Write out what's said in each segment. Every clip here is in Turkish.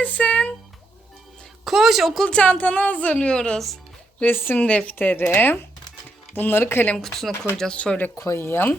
neredesin? Koş okul çantanı hazırlıyoruz. Resim defteri. Bunları kalem kutusuna koyacağız. Şöyle koyayım.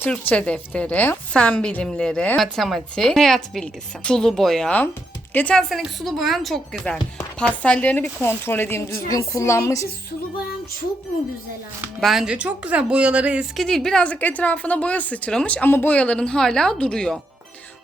Türkçe defteri, fen bilimleri, matematik, hayat bilgisi, sulu boya. Geçen seneki sulu boyan çok güzel. Pastellerini bir kontrol edeyim. Düzgün kullanmış. Sulu boyam çok mu güzel anne? Bence çok güzel. Boyaları eski değil. Birazcık etrafına boya sıçramış ama boyaların hala duruyor.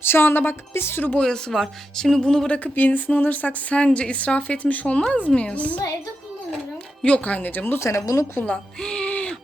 Şu anda bak bir sürü boyası var. Şimdi bunu bırakıp yenisini alırsak sence israf etmiş olmaz mıyız? Bunu da evde kullanırım. Yok anneciğim bu sene bunu kullan.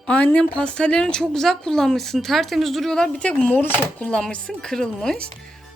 Annem pastellerini çok güzel kullanmışsın. Tertemiz duruyorlar. Bir tek moru çok kullanmışsın. Kırılmış.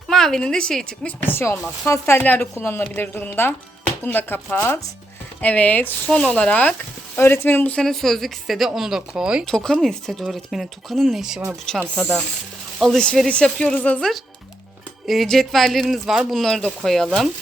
Mavinin de şeyi çıkmış. Bir şey olmaz. Pasteller de kullanılabilir durumda. Bunu da kapat. Evet son olarak öğretmenim bu sene sözlük istedi. Onu da koy. Toka mı istedi öğretmenin? Tokanın ne işi var bu çantada? Alışveriş yapıyoruz hazır. E, cetvellerimiz var. Bunları da koyalım.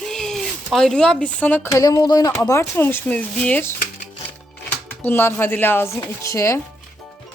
Ay Rüya biz sana kalem olayını abartmamış mıyız? Bir. Bunlar hadi lazım. iki.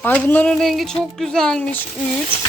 Ay bunların rengi çok güzelmiş. Üç.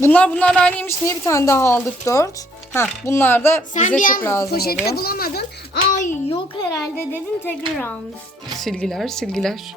Bunlar bunlar aynıymış. Niye bir tane daha aldık? Dört. Ha bunlar da Sen bize bir çok an lazım poşette oluyor. bulamadın. Ay yok herhalde dedin tekrar almışsın. Silgiler, silgiler.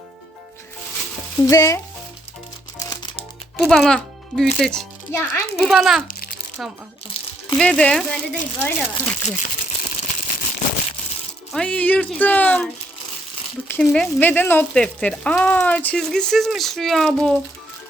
Ve bu bana büyüteç. Ya anne. Bu bana. Tamam al, al. Ve de Böyle değil böyle var. Ay yırttım. Bakayım bir. Ve de not defteri. Aa çizgisizmiş Rüya bu.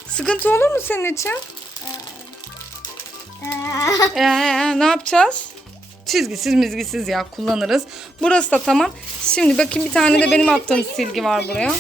Sıkıntı olur mu senin için? Ee, Ee, ne yapacağız? Çizgisiz mizgisiz ya kullanırız. Burası da tamam. Şimdi bakayım bir tane de benim attığım silgi var buraya.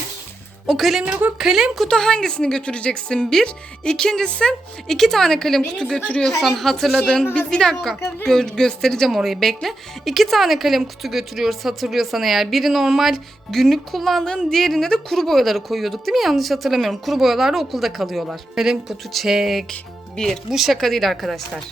O kalemleri koy. Kalem kutu hangisini götüreceksin? Bir. İkincisi iki tane kalem Benim kutu götürüyorsan kalem kutu hatırladığın. şeyimi Bir, bir dakika. Gö- miyim? göstereceğim orayı bekle. İki tane kalem kutu götürüyoruz hatırlıyorsan eğer. Biri normal günlük kullandığın diğerinde de kuru boyaları koyuyorduk değil mi? Yanlış hatırlamıyorum. Kuru boyalar da okulda kalıyorlar. Kalem kutu çek. Bir. Bu şaka değil arkadaşlar.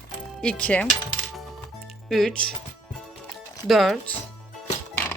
İki. 3 4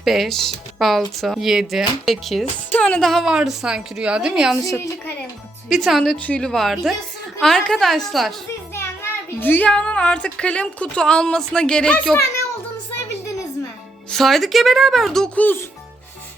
5 6 7 8 Bir tane daha vardı sanki Rüya değil mi? Yanlış hat- tüylü kalem kutusu. Bir tane de tüylü vardı. Videosunu Arkadaşlar izleyenler bilir. Rüya'nın artık kalem kutu almasına gerek Kaç yok. tane olduğunu sayabildiniz mi? Saydık ya beraber 9.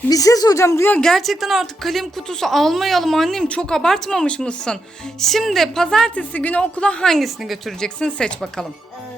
Bir şey söyleyeceğim Rüya gerçekten artık kalem kutusu almayalım annem çok abartmamış mısın? Şimdi pazartesi günü okula hangisini götüreceksin seç bakalım. Ee,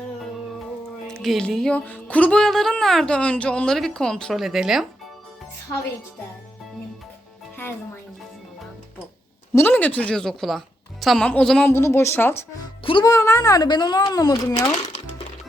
Geliyor. Kuru boyaların nerede önce onları bir kontrol edelim. Tabii ki de. Benim her zaman yıldızım olan bu. Bunu mu götüreceğiz okula? Tamam o zaman bunu boşalt. Kuru boyalar nerede ben onu anlamadım ya.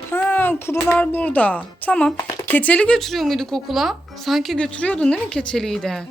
Ha kurular burada. Tamam. Keçeli götürüyor muyduk okula? Sanki götürüyordun değil mi keçeliyi de?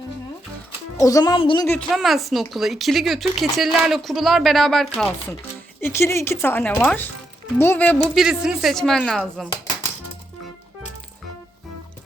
O zaman bunu götüremezsin okula. İkili götür keçelilerle kurular beraber kalsın. İkili iki tane var. Bu ve bu birisini seçmen lazım.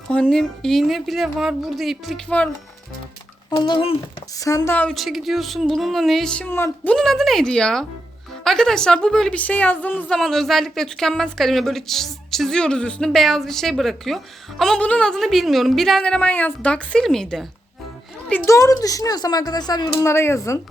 Annem iğne bile var burada iplik var. Allah'ım sen daha üçe gidiyorsun. Bununla ne işin var? Bunun adı neydi ya? Arkadaşlar bu böyle bir şey yazdığımız zaman özellikle tükenmez kalemle böyle çiz- çiziyoruz üstüne beyaz bir şey bırakıyor. Ama bunun adını bilmiyorum. Bilenler hemen yaz. Daksil miydi? Bir doğru düşünüyorsam arkadaşlar yorumlara yazın.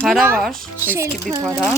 Para var. Eski bir para.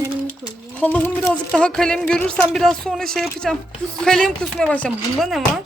Allah'ım birazcık daha kalem görürsem biraz sonra şey yapacağım. Kalem kusmaya başlayacağım. Bunda ne var?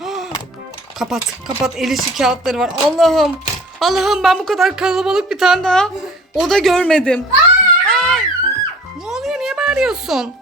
kapat, kapat. El işi kağıtları var. Allah'ım. Allah'ım ben bu kadar kalabalık bir tane daha oda görmedim. Ay! Ne oluyor? Niye bağırıyorsun?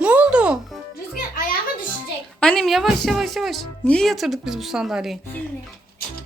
Ne oldu? Rüzgar ayağıma düşecek. Annem yavaş yavaş yavaş. Niye yatırdık biz bu sandalyeyi? Şimdi.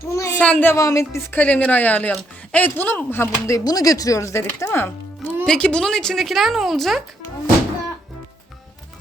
Bunu Sen devam et biz kalemleri ayarlayalım. Evet bunu ha bunu değil bunu götürüyoruz dedik değil mi? Peki bunun içindekiler ne olacak? onu da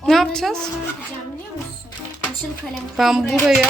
Ne yapacağız? ne yapacağım biliyor musun? Aşırı kalem kutu Ben buraya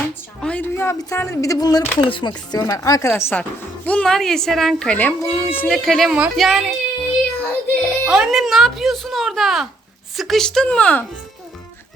ay Rüya bir tane bir de bunları konuşmak istiyorum ben arkadaşlar. Bunlar yeşeren kalem. Bunun içinde kalem var. Yani annem ne yapıyorsun orada? Sıkıştın mı?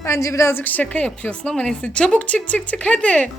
Bence birazcık şaka yapıyorsun ama neyse. Çabuk çık çık çık hadi.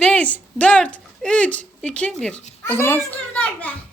5 4 3 2 1. O zaman Dur bir dakika.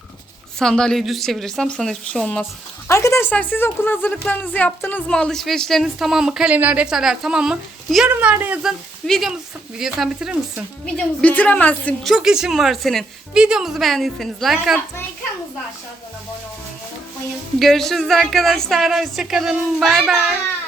Sandalyeyi düz çevirirsem sana hiçbir şey olmaz. Arkadaşlar siz okul hazırlıklarınızı yaptınız mı? Alışverişleriniz tamam mı? Kalemler, defterler tamam mı? Yorumlarda yazın. Videomuzu... Video sen bitirir misin? Videomuzu Bitiremezsin. beğendiyseniz Çok işim var senin. Videomuzu beğendiyseniz like at. atmayı, kanalımıza aşağıdan abone olmayı unutmayın. Görüşürüz arkadaşlar. Hoşçakalın. Bay bay.